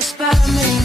eres para mí.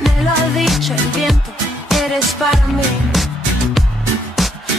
Me lo ha dicho el viento, eres para mí.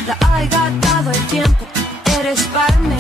La ha gastado el tiempo, eres para mí.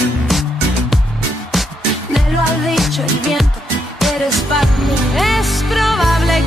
Me lo ha dicho el viento, eres para mí. Es probable que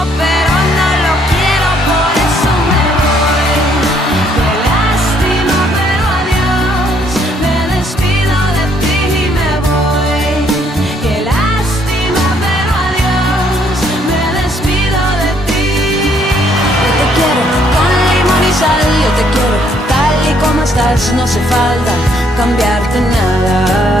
no hace falta cambiarte nada.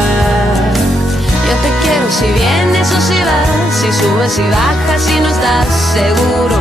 Yo te quiero si vienes o si vas, si subes y bajas, si no estás seguro